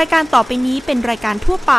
รายการต่อไปนี้เป็นรายการทั่วไป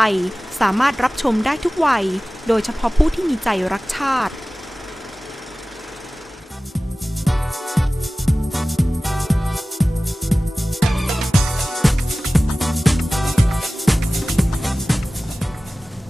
สามารถรับชมได้ทุกวัย โดยเฉพาะผู้ที่มีใจรักชาติ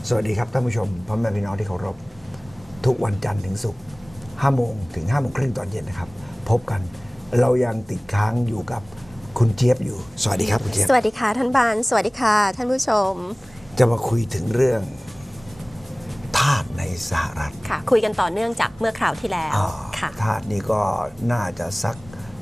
สวัสดีครับท่านผู้ชมพ่อแม่พี่น้องที่เคารพทุกวันจันทร์ถึงศุกร์5โมงถึง5โมงครึ่งตอนเย็นนะครับ พบกันเรายังติดค้างอยู่กับ คุณเจี๊ยบอยู่ สวัสดีครับคุณเจี๊ยบ สวัสดีค่ะท่านบานสวัสดีค่ะท่านผู้ชม จะมาคุยถึงเรื่องทาสในสหรัฐค่ะ คุยกันต่อเนื่องจากเมื่อคราวที่แล้วอ่าค่ะทาสนี่ก็น่าจะสัก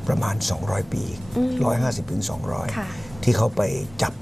ประมาณ 200 ปีอืม150ถึงค่ะ200 ที่เขาไปจับ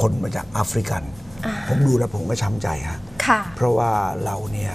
คนมาจากแอฟริกันอ่าผมดูแล้วผมก็ช้ำใจฮะค่ะเพราะว่าเราเนี่ย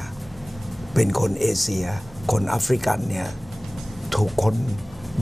เป็นคนเอเชีย คนแอฟริกันเนี่ยถูกคน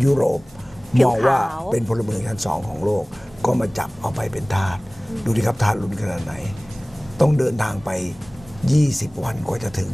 ยุโรปผิ มวองว่าขาวเป็นพลเมืองชั้นสองของโลก ก็มาจับเอาไปเป็นทาสดูดิครับทาสรุนขนาดไหน ต้องเดินทางไป 20 วันกว่าจะถึง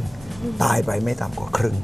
ตายไปไม่ต่ำกว่าครึ่ง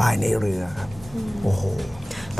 ตายในเรือครับ โอ้โห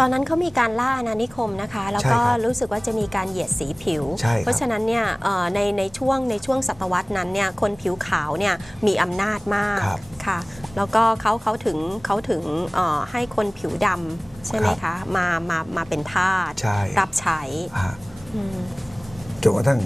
ตอนนั้นเขามีการล่าอาณานิคมนะคะ แล้วก็ใช่ครับรู้สึกว่าจะมีการเหยียดสีผิว ใช่ครับเพราะฉะนั้นเนี่ยเอ่อในในช่วงในช่วงศตวรรษนั้นเนี่ยคนผิวขาวเนี่ยมีอำนาจมากครับค่ะ แล้วก็เขาเขาถึงเขาถึงเอ่อให้คนผิวดำใช่ไหมครัคะบมามามาเป็นทาสใช่รับใช้อ่าอืมจนกระทั่ง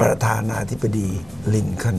ประธานาธิบดีลินคอล์น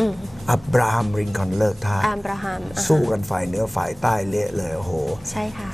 อืมอับราฮัมลินคอล์นเลิกทาสอับราฮัมอ่าฮะสู้กันฝ่ายเหนือฝ่ายใต้เละเลยโอ้โห ใช่ค่ะ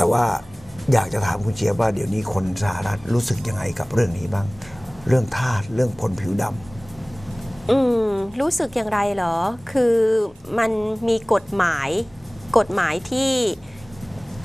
แต่ว่าอยากจะถามคุณเจี๊ยบว่าเดี๋ยวนี้คนสหรัฐรู้สึกยังไงกับเรื่องนี้บ้าง เรื่องทาสเรื่องคนผิวดอืมรู้สึกอย่างไรเหรอ คือมันมีกฎหมายกฎหมายที่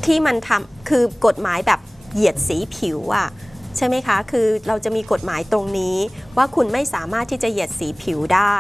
ที่มันทำคือกฎหมายแบบเหยียดสีผิวอะ ใช่ไหมคะ คือเราจะมีกฎหมายตรงนี้ ว่าคุณไม่สามารถที่จะเหยียดสีผิวได้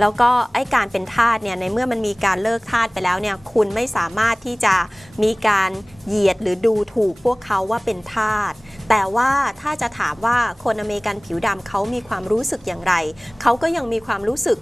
แล้วก็ไอการเป็นทาสเนี่ยในเมื่อมันมีการเลิกทาสไปแล้วเนี่ยคุณไม่สามารถที่จะมีการเหยียดหรือดูถูกพวกเขาว่าเป็นทาสแต่ว่าถ้าจะถามว่าคนอเมริกันผิวดำเขามีความรู้สึกอย่างไร เขาก็ยังมีความรู้สึก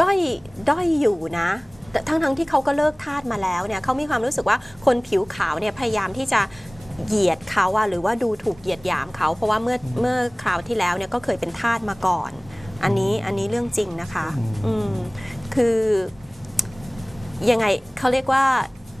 ด้อยด้อยอยู่นะแต่ทั้งทั้งที่เขาก็เลิกทาสมาแล้วเนี่ยเขามีความรู้สึกว่าคนผิวขาวเนี่ยพยายามที่จะ เหยียดเขาอะหรือว่าดูถูกเหยียดหยามเขา เพราะว่าเมื่อเมื่อคราวที่แล้วเนี่ยก็เคยเป็นทาสมาก่อน อันนี้อันนี้เรื่องจริงนะคะ อืมคือยังไงเขาเรียกว่า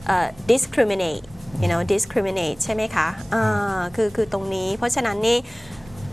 เอ่อ discriminate you know discriminate ใช่ไหมคะอ่าคือคือตรงนี้ เพราะฉะนั้นนี่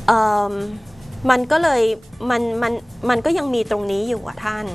เอิ่มมันก็เลยมันมันมันก็ยังมีตรงนี้อยู่อะท่าน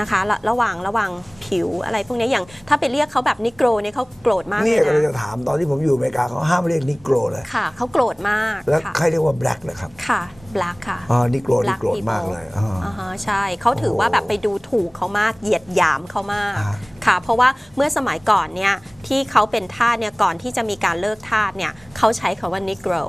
นะคะระระหว่างระหว่างผิวอะไรพวกนี้อย่างถ้าไปเรียกเขาแบบนิโกรเนี่ยเขาโกรธมากำเลนี่ยก็เลยนะจะถามตอนที่ผมอยู่อเมริกาเขาห้ามเรียกนิโกรเลย ค่ะเขาโกรธมากแล้วค่ะใครเรียกว่าแบล็กเหรอครับค่ะ black ค่ะ อ๋อนิโกรนี่ Black โกรธมาก people เลยอ่าอ่าฮะใช่เขาถือว่าแบบไปดูถูกเขามากเหยียดหยามเขามากอ่า ค่ะ เพราะว่าเมื่อสมัยก่อนเนี่ยที่เขาเป็นทาสเนี่ยก่อนที่จะมีการเลิกทาสเนี่ยเขาใช้คำว่า negro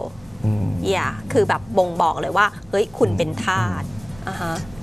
อืมอย่าคือแบบบ่งบอกเลยว่า เฮ้ยคุณเป็นทาสอ่าฮะ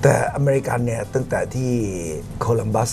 แต่อเมริกันเนี่ยตั้งแต่ที่โคลัมบัส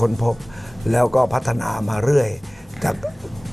ค้นพบ แล้วก็พัฒนามาเรื่อย จาก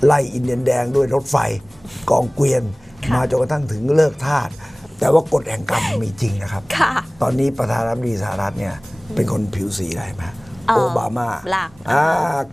ไล่อินเดียนแดงด้วยรถไฟกองเกวียนค่ะมาจนกระทั่งถึงเลิกทาสแต่ว่ากฎแห่งกรรมมีจริงนะครับค่ะตอนนี้ประธานาธิบดีสหรัฐเนี่ยเป็นคนผิวสีอะไรไหมเอ่อโอบามา Black อ่า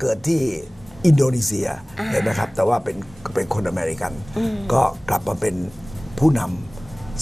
เกิดที่อินโดนีเซียอ่าเห็นไหมครับ แต่ว่าเป็นเป็นคนอเมริกันอืมก็กลับมาเป็นผู้นำ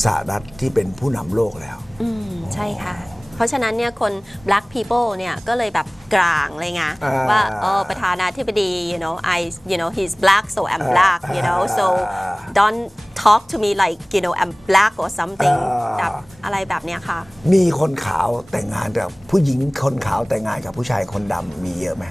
สหรัฐที่เป็นผู้นำโลกแล้ว อืมใช่ค่ะ เพราะฉะนั้นเนี่ยคน black people เนี่ยก็เลยแบบกลางเลยไงอ่าว่าเออประธานาธิบดี you know I you know he's black so I'm black you know so อ่า don't talk to me like you know I'm black or something อ่า แบบอะไรแบบเนี้ยค่ะ มีคนขาวแต่งงานกับผู้หญิงคนขาวแต่งงานกับผู้ชายคนดำมีเยอะไหม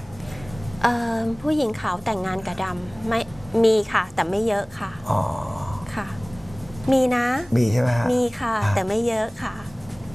เอิ่มผู้หญิงขาวแต่งงานกับดำไม่มีค่ะ แต่ไม่เยอะค่ะอ๋อ ค่ะ มีนะ มีใช่ไหมฮะ มีค่ะ อ่า แต่ไม่เยอะค่ะ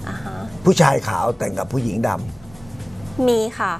อ่าฮะผู้ชายขาวแต่งกับผู้หญิงดมีค่ะ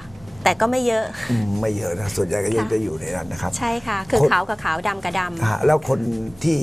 แต่ก็ไม่เยอะำอืมไม่เยอะนะส่วนใหญ่ก็ยังค่ะ จะอยู่ในนั้นนะครับ ใช่ค่ะ คือคน ขาวกับขาวดำกับดำอ่าแล้วคนที่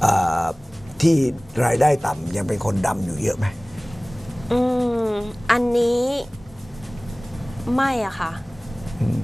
เอ่อที่รายได้ต่ำยังเป็นคนดำอยู่เยอะไหมอืมอันนี้ไม่อะค่ะ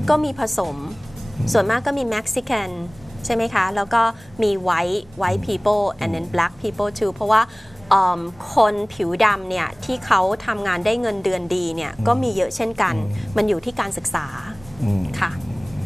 ก็มีผสม ส่วนมากก็มี Mexican ใช่ไหมคะ แล้วก็มี white white people and then black people too เพราะว่าเอิ่มคนผิวดำเนี่ยที่เขาทำงานได้เงินเดือนดีเนี่ยก็มีเยอะเช่นกัน มันอยู่ที่การศึกษาอืมค่ะ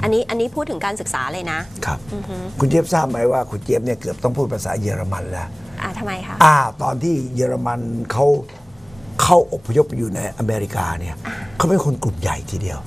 อันนี้อันนี้พูดถึงการศึกษาเลยนะครับอือฮึคุณเจี๊ยบทราบไหมว่าคุณเจี๊ยบเนี่ยเกือบต้องพูดภาษาเยอรมันแล้วอ่าทำไมคะอ่า ตอนที่เยอรมันเขาเข้าอพยพไปอยู่ในอเมริกาเนี่ยเขาเป็นคนกลุ่มใหญ่ทีเดียว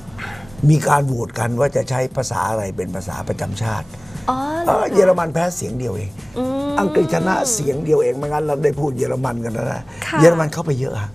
มีการโหวตกันว่าจะใช้ภาษาอะไรเป็นภาษาประจำชาติอ๋อเหรเอออคะ เยอรมันแพ้เสียงเดียวเองอืมอังกฤษชนะเสียงเดียวเองไม่งั้นเราได้พูดเยอรมันกันแล้วนะค่ะ เยอรมันเข้าไปเยอะฮะ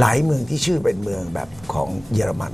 หลายเมืองที่ชื่อเป็นเมืองแบบของเยอรมัน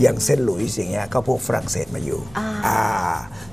อย่างเซนต์หลุยส์อย่างเงี้ยก็พวกฝรั่งเศสมาอยู่อ่าอ่า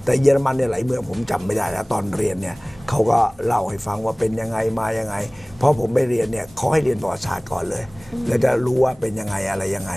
แต่เยอรมันเนี่ยหลายเมืองผมจำไม่ได้แล้วตอนเรียนเนี่ยเขาก็เล่าให้ฟังว่าเป็นยังไงมายังไงเพราะผมไปเรียนเนี่ยเขาให้เรียนประวัติศาสตร์ก่อนเลย แล้วจะรู้ว่าเป็นยังไงอะไรยังไง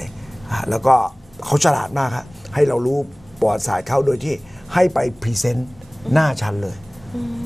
อะแล้วก็ เขาฉลาดมากครับให้เรารู้ประวัติศาสตร์เขาโดยที่ให้ไป present หน้าชั้นเลย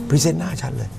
present หน้าชั้นเลย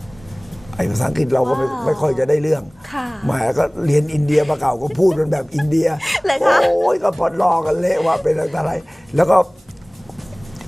ไอ้ภาษาอังกฤษเราก็ไม่ว้าวไม่ค่อยจะได้เรื่องค่ะแหมาก็เรียนอินเดียมาเก่าก็พูดมันแบบอินเดียเลยคะโอ้ยก็พอดลอกันเละว่าเป็นอะไร แล้วก็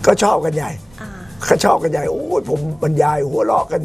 ก็ชอบกันใหญ่อ่าก็ชอบกันใหญ่โอ้ยผมบรรยายหัวเราะกัน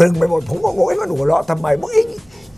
ตึงไปหมด ผมก็งงไอ้มันหัวเราะทำไมบอกเอ้ย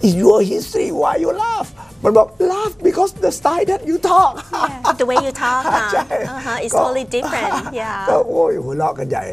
is your history why you laugh มันบอก laugh because the style that you talk Yeah, the way you talk ค่ะใช่ uh-huh, it's ก็ totally different ก็ yeah โอ้ยหัวเราะกันใหญ่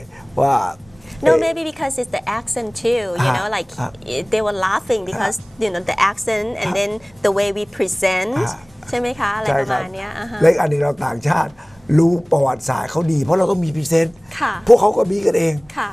ว่า No, เอ๊ะ maybe because it's the accent too. You Ah, know, like ah. it- they were laughing because you know the accent and then the way we present. อ่าใช่ไหมคะอะไรใช่ครับประมาณเนี้ยอ่าฮะและอีกอันหนึ่งเราต่างชาติ รู้ประวัติศาสตร์เขาดี เพราะเราต้องมี present ค่ะพวกเขาก็มีกันเองค่ะ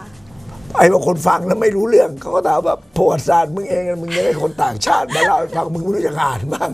ไอ้บางคนฟังแล้วไม่รู้เรื่องเขาก็ถามว่าประวัติศาสตร์มึงเองมึงยังได้คนต่างชาติมาเล่าให้ฟังมึงไม่รู้จะอ่านบ้าง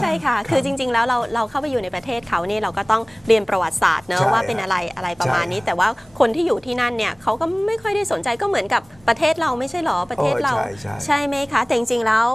ใช่ค่ะ คือจริง ๆ แล้วเราเราเข้าไปอยู่ในประเทศเขานี่เราก็ต้องเรียนประวัติศาสตร์เนอะใช่ว่าเป็นอะไรอะไรประมาณนี้ใช่แต่ว่าคนที่อยู่ที่นั่นเนี่ยเขาก็ไม่ค่อยได้สนใจก็เหมือนกับประเทศเราไม่ใช่หรอประเทศเราโอ้ใช่ใช่ไหมคะแต่จริงๆแล้ว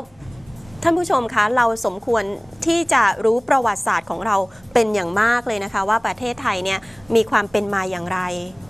ท่านผู้ชมคะเราสมควรที่จะรู้ประวัติศาสตร์ของเราเป็นอย่างมากเลยนะคะ ว่าประเทศไทยเนี่ยมีความเป็นมาอย่างไร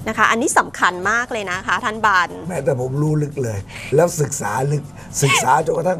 นะคะ อันนี้สำคัญมากเลยนะคะ ท่านบานแม้แต่ผมรู้ลึกเลย แล้วศึกษาลึกศึกษาจนกระทั่ง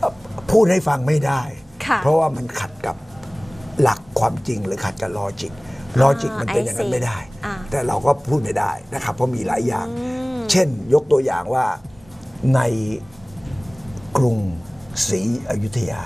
เอ่อพูดให้ฟังไม่ได้ค่ะเพราะว่ามันขัดกับหลักความจริงหรือขัดกับ logic logic มันเป็นอย่างนั้น I see ไม่ได้อ่าแต่เราก็พูดไม่ได้นะครับเพราะมีหลายอย่าง เช่นยกตัวอย่างว่าในกรุง ศรีอยุธยา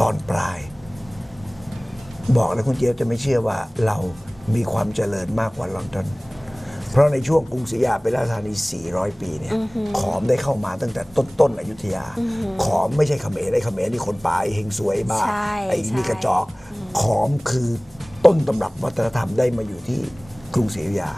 ตอนปลาย บอกแล้วคุณเจี๊ยบจะไม่เชื่อว่าเรามีความเจริญมากกว่าลอนดอนเพราะในช่วงกรุงศรีอยุธยาเป็นราชธานี 400 ปีเนี่ย ขอมได้เข้ามาตั้งแต่ต้นต้นๆอยุธยา ขอมไม่ใช่เขมรไอ้เขมรนี่คนป่าไอ้เฮงสวยบ้าใช่ไอ้นี่ใช่กระจอก ขอมคือต้นตำรับวัฒนธรรมได้มาอยู่ที่กรุงศรีอยุธยา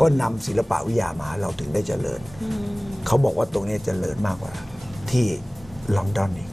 ก็นำศิลปะวิทยามาเราถึงได้เจริญ เขาบอกว่าตรงนี้เจริญมากกว่าที่ลอนดอนอีก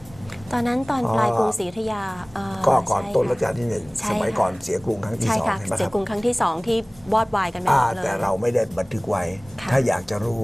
ตอนนั้นตอนอ๋อปลายกรุงศรีอยุธยาอ่าก็ก่อนใช่ต้นค่ะ รัชกาลที่หนึ่งใช่สมัยค่ะก่อนเสียกรุงครั้งที่ใช่สองค่ะ เห็นไหมเสีคยรับกรุงครั้งที่สองที่วอดวายกันไปหอ่ามดเลยแต่เราไม่ได้บันทึกไว้ ค่ะ ถ้าอยากจะรู้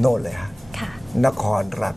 โน่นเลยฮะค่ะ นครรัฐ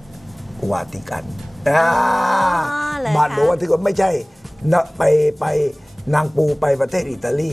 วาติกันอ่าเหรอคะบ้านบอกว่าที่ก็ไม่ใช่นะไปไปนางปูไปประเทศอิตาลี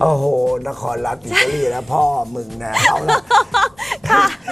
โอ้โห นครรัฐอิตาลีแล้วพ่อมึงนะเอาละ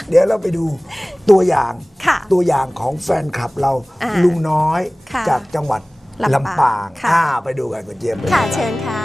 เดี๋ยวเราไปดูตัวอย่างค่ะตัวอย่างของแฟนคลับเราอ่าลุงน้อยค่ะจากจังหวัดลำลำปาปางงค่ะอ่าไปดูกันคุณเจี๊ยบเลยค่ะรับเชิญค่ะ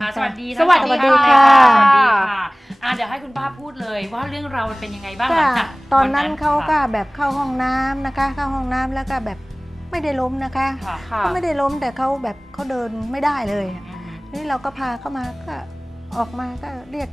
ค่ะ สวัสดีสวัสดีทั้งองค่ะท่านเลยสวัสดีค่ะอะเดี๋ยวให้คุณป้าพูดเลยว่าเรื่องราวมันเป็นยังไงบ้างหก็ลังจากตอนนั้นวัเขาก็ค่ะแบบเข้าห้องน้ำนะคะ เข้าห้องน้ำแล้วก็แบบ ไม่ได้ล้มนะคะค่ะเขาไม่ได้ล้มแต่เขาแบบเขาเดินไม่ได้เลยอืมนี่เราก็พาเข้ามาก็ออกมาก็เรียก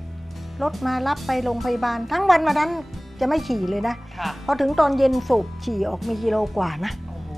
รถมารับไปโรงพยาบาล ทั้งวันวันนั้นจะไม่ขี่เลยนะค่ะพอถึงตอนเย็นสูบฉี่ออกมีกิโลกว่านะโอ้โห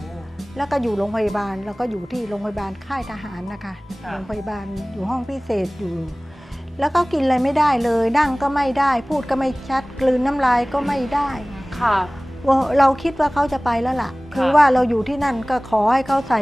แล้วก็อยู่โรงพยาบาลแล้วก็อยู่ที่โรงพยาบาลค่ายทหารนะคะค่ะโรงพยาบาลอยู่ห้องพิเศษอยู่ แล้วก็กินอะไรไม่ได้เลย นั่งก็ไม่ได้ พูดก็ไม่ชัด กลืนน้ำลายก็ไม่ได้ ค่ะว่า เราคิดว่าเขาจะไปแล้วล่ะ คือว่าเราอยู่ที่นั่นก็ขอให้เขาใส่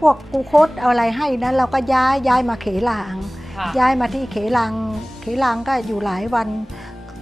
พวกกลูโคสเอาอะไรให้นั้นเราก็ย้ายย้ายมาเขลางค่ะย้ายมาที่เขลังเขลังก็อยู่หลายวัน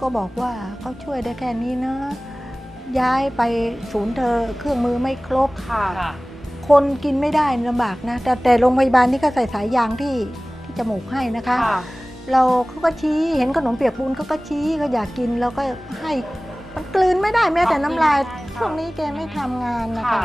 ก็บอกว่าเขาช่วยได้แค่นี้นะ ย้ายไปศูนย์เธอเครื่องมือไม่ครบค่ะ คนกินไม่ได้ลำบากนะ แต่แต่โรงพยาบาลนี่ก็ใส่สายยางที่ที่จมูกให้นะคะ เราเขาก็ชี้เห็นขนมเปียกปูนเขาก็ชี้เขาอยากกินเราก็ให้ มันกลืนไม่ได้แม้แต่น้ำลายค่ะ ช่วงนี้แกไม่ทำงานนะคะค่ะ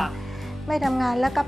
ไม่ทำงานแล้วก็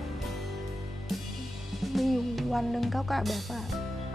มีอยู่วันหนึ่งเขาก็แบบว่า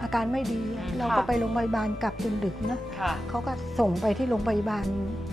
อาการไม่ดีอะเราก็ไปโรงพยาบาลกลับจนดึกนะค่ะ เขาก็ส่งไปที่โรงพยาบาล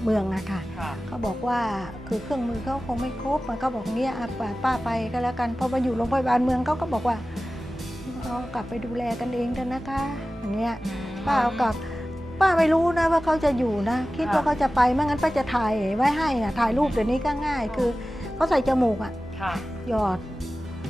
เมืองนะคะค่ะ เขาบอกว่าคือเครื่องมือเขาคงไม่ครบมันก็บอกเนี่ยอะป้าป้าไปก็แล้วกันพอมาอยู่โรงพยาบาลเมืองเขาก็บอกว่าเอเอากลับไปดูแลกันเองเถอะนะคะอย่างเงี้ยป้าเอากลับ ป้าไม่รู้นะว่าเขาจะอยู่นะ คิดว่าเขาจะไปไม่งั้นป้าจะถ่ายไว้ให้นะถ่ายรูปเดี๋ยวนี้ก็ง่าย คือเขาใส่จมูกอะค่ะ หยอด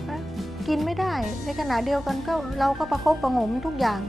นะกินไม่ได้ ในขณะเดียวกันก็เราก็ประคบประหงมทุกอย่าง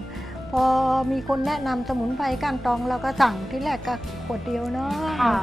พอมีคนแนะนำสมุนไพรก้านตองเราก็สั่งที่แรกก็ขวดเดียวเนาะค่ะ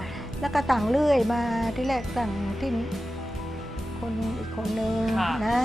แล้วก็สั่งเรื่อยมาที่แรกสั่งที่คนอีกคนนึงค่ะ นะ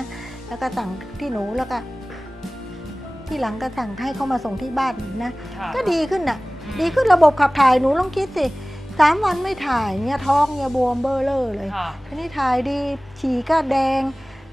แล้วก็สั่งที่หนูแล้วก็ ที่หลังก็สั่งให้เขามาส่งที่บ้านนะค่ะก็ดีขึ้นน่ะ ดีขึ้นระบบขับถ่ายหนูลองคิดสิสามวันไม่ถ่ายเนี่ยท้องเนี่ยบวมเบอร์เลอร์เลยค่ะทีนี้ถ่ายดีฉี่ก็แดง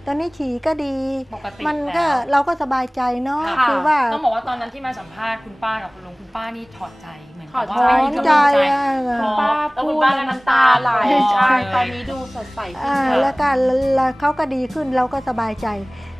ตอนนี้ฉี่ก็ดีปกติมันก็แล้วเราก็สบายใจเนาะค่ะคือว่าต้องบอกว่าตอนนั้นที่มาสัมภาษณ์คุณป้ากับคุณลุงคุณป้านี่ถอดใจเหมือนกับถว่าอไม่นมีใจกำลังใจอะพอป้าแล้วพูคุณดป้าแล้วก็น้ำตาไหลใช่ใช่ตอนนี้ดูสดใสขึ้นอ่าค่ะแล้วก็แล้วเขาก็ดีขึ้นเราก็สบายใจ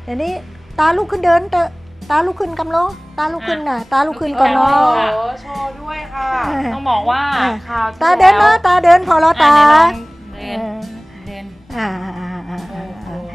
แต่นี้ตาลุกขึ้นเดินเตอะ ตาลุกขึ้นกำลงตาลุกขึ้นน่ะ ตาลุกขึ้นก่อนเนาะโอ้โหโชว์ด้วยค่ะ ต้องบอกว่าอะข่าวที่ตาเดินแล้นะวตาเดินพอแล้วตาอะเดี๋ยวลองเดินเออเดินอ่าอ่าอ่าอ่าโอ้โห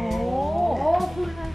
อ่า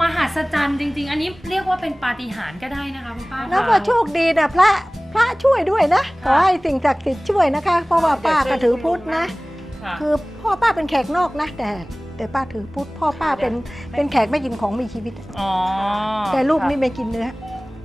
มหัศจรรย์จริง ๆ อันนี้เรียกว่าเป็นปาฏิหาริย์ก็ได้นะคะคุณป้าแล้วว่าโชคดีนะพระพระช่วยด้วยนะ ขอให้สิ่งศักดิ์สิทธิ์ช่วยนะคะ เพราะว่าป้าก็ถือพุทธนะค่ะคือพ่อป้าเป็นแขกนอกนะแต่ แต่ป้าถือพุทธพ่อป้าเป็นเป็นแขกไม่กินของมีชีวิต อ๋อแต่ลูกนี่ไม่กินเนื้อ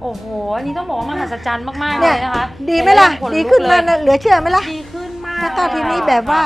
โอ้โห อันนี้ต้องบอกว่ามหัศจรรย์มากๆเนี่เลยยนะคะดีไหมล่ะขลุกดีขึ้นมาเลยนะเหลือเชื่อไหมล่ะ ดีขึ้นมากแล้วก็ทีนี้แบบว่า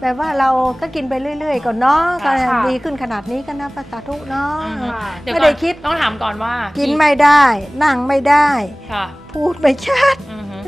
แบบว่าเราก็กินไปเรื่อย ๆ ก่อนเนาะก็ค่ะดีขึ้นขนาดนี้ก็นับภาษาทุกเนาะอืมค่ะเดี๋ยวไม่ก่ได้อนคิดต้องถามก่อนว่า กิกินไม่ได้ นั่งไม่ได้ค่ะพูดไม่ชัดอือฮึ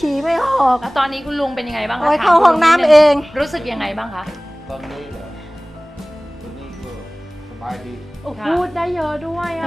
ฉี่ไม่ออก แล้วตอนนี้คุณลุงเป็นยังไงบ้างคะโอ้ยถมเข้าห้องน้ำคุณลุเองดงรู้สึกยังไงบ้างคะ ตอนนี้ายดีโอ้ค่ะ พูดได้เยอะด้วยอะ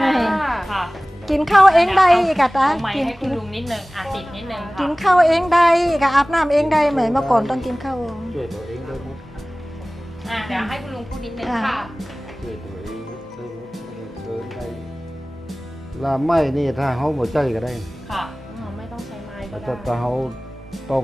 ค่ะกินข้าวเองได้กะตาเอาไม้กินให้คุกิณนลุงนิดนึงอะติดนิดนึงค่ะกินข้าวเองได้กะอาบน้ำเองได้เหมือนเมื่อก่อนต้องกินข้าวช่วยตัวเองได้หมดอะเดี๋ยวให้คุณลุงพูดนิดนึงอ่าค่ะ ช่วยตัวเองได้หมดไม่ได้เกินได้ลาไม่นี่ถ้าเขาหมดใจก็ได้ค่ะ อ๋อไม่ต้องใช้ไม้ก็แต่ได้ถ้าเขาต้อง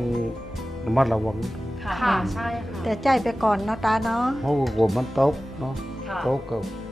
ระมัดระวังค่ะ ค่ะ ใช่ค่ะแต่ใจไปก่อนเนาะตาเนาะเขาก็กลัวมันตกเนาะค่ะ ตกก็ก็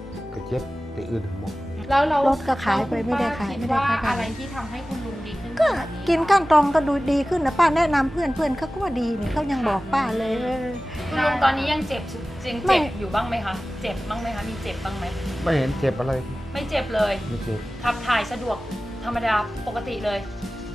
เจ็บตีอื่นหมด แล้วเรารถก็ขายไปไม่ได้ขายไม่ได้ขาย อะไรที่ทำให้คุณลุงดีขึ้นก็ขนานี้กินก้านตองก็ดูดีขึ้นนะป้าแนะนำเพื่อนเพื่อนเขาก็ว่าดีนี่เขายังบอกป้าเลยเออ คุณลุงตอนนี้ยังเจ็บจริงเจ็บอยู่บ้างไหมคะ เจ็บบ้างไหมคะ มีเจ็บบ้างไหม ไม่เห็นเจ็บอะไรไม่เจ็บเลย ไม่เจ็บขับถ่ายสะดวกธรรมดาปกติเลย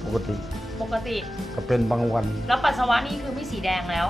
ปกติปกติ ก็เป็นบางวัน แล้วปัสสาวะนี่คือไม่สีแดงแล้ว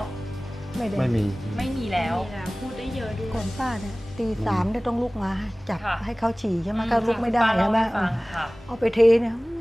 ไม่ได้ไม่มี ไม่มีแล้วนี่นะพูดได้เยอะด้วย ก่อนป้าเนี่ยตีสามได้ต้องลุกมาจับค่ะ ให้เขาฉี่ใช่ไหมก็ลุกไม่ได้ที่คุณป้าใช่ไหมเล่าให้ฟังค่ะเอาไปเทเนี่ยอื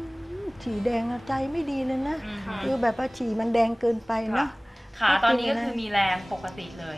มฉี่แดงอะใจไม่ดีเลยนะอืมค่ะ คือแบบว่าฉี่มันแดงเกินไปเนาะ ขาตอนนี้ก็คือมีแรงปกติเลย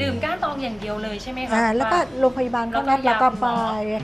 ดื่มก้านตองอย่างเดียวเลยใช่ไหมคะ อ่าแล้วก็ป้าโรงพยาบาลก็นัดแล้แล้ววก็ก็ยาไปคุณหมอ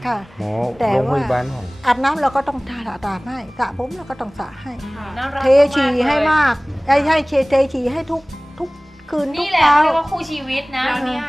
ค่ะ หมอแต่โรงพว่ายาบาลของ อาบน้ำเราก็ต้องทาตากให้สระผมเราก็ต้องสระให้ น่ารักเทฉี่ให้มากไอ้ให้เทฉี่ให้ทุกทุก คืนทุนี่กแหละเช้าเรียกว่าคู่ชีวิตนะ แล้วเนี่ย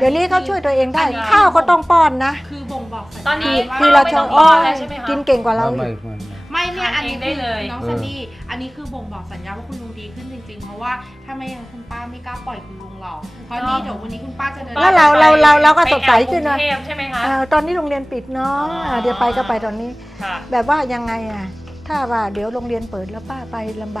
เดี๋ยวนี้เขาช่วยตัวเองได้อันนี้ ข้าวก็ต้องป้อนนะคือบ่งบอกสัญญาณตอนนี้ ว่าที่เราไม่ชต้ออบงอ้อป้อนแล้วใช่ไหมคะกินเก่งกว่าเราไม่อีกไม่ ไม่เนี่ยอันนี้ทานเองได้เลย น้องซันนี่อันนี้คือบ่งบอกสัญญาณว่าคุณลุงดีขึ้นจริงๆ เพราะว่าถ้าไม่อย่างนั้นคุณป้าไม่กล้าปล่อยคุณลุงหรอกเพราะนี่เดี๋ยววันนี้คุณป้าจะเดินแล้วเราเราเราเราก็สดใสขึ้นนะนะกรุงเทพใช่ไหมคะอ่าตอนนี้โรงเรียนปิดเนาะอ๋ออ่าเดี๋ยวไปก็ไปตอนนี้ ค่ะ แบบว่ายังไงอะ ถ้าว่าเดี๋ยวโรงเรียนเปิดแล้วป้าไปลำ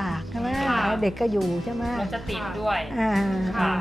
บากใช่ไหมค่ะ เด็กก็อยู่ใช่ไหมมันจะติดด้วย อ่าค่ะ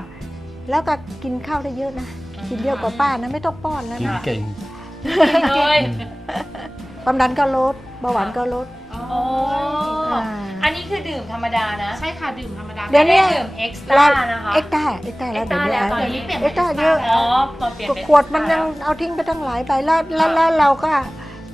แล้วก็กินข้าวได้เยอะนะ กินเยอะกว่าป้านะไม่ต้องป้อนแล้วกินนะเก่งเลย ความดันก็ลดเบาหวานก็ลดอ๋อโอ้อ่า อันนี้คือดื่มธรรมดานะใช่ค่ะดื่มธรรมดา เดี๋ยวนี้ ไม่ได้ดื่ม extra นะคะ extra extra แล้วเดี๋ยวนี้เอ็กซ์ต้าแล้วตอนนี้ เปลี่ยน extra เยอะ อ๋อมาเปลี่ยนเป็นขวดมันยังเอาทิ้งไปตั้งหลายใบแล้วแล้วแล้วเราก็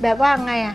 แบบว่าไงอะ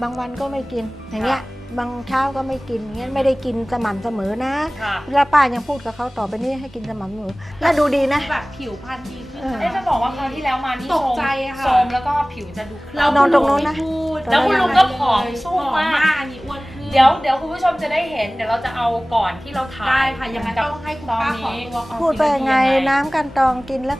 บางวันก็ไม่กิน อย่างเงี้ย บางเช้าก็ไม่กินอย่างเงี้ยไม่ได้กินสม่ำเสมอนะค่ะแล้วป้ายังพูดกับเขาต่อไปนี้ให้กินสม่ำเสมอแล้วดูดีนะ แบบผิวพรรณดีขึ้น เออ เอ๊ะจะบอกว่าคราวที่แล้วมานี่ตกใจอะค่ะโซมแล้วก็ผิวจะดูคเราล้ำ นอนตรงนู้นนะไม่พูดแล้วคุณลุงก็ผอมสู้มาก ผออันนี้อ้วนขึ้นเดี๋ยวเดี๋ยวคุณผู้ชมจะได้เห็น เดี๋ยวเราจะเอาก่อนที่เราถ่ายได้ค่ะยังไงกับ ต้องให้คุณตอนป้าขอนี้ตัวก่อนพูดไปยังไงยังไงน้ำกันตองกินแล้ว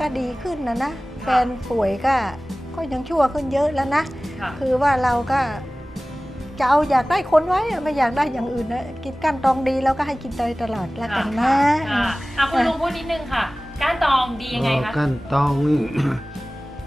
ก็ดีขึ้นนะนะแฟนป่วยก็ก็ยังชั่วขึ้นเยอะแล้วนะ ค่ะ คือว่าเราก็ จะเอาอยากได้คนไว้อะไม่อยากได้อย่างอื่นนะกินก้านตองดีแล้วก็ให้กินไปตลอดแล้วกันนะค่ะอะคุณลุงพูดนิดนึงค่ะ ก้านตองดียังไงคะขั้นตองนี่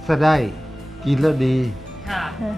ถ้าได้กินแล้วดีคค่ะเออ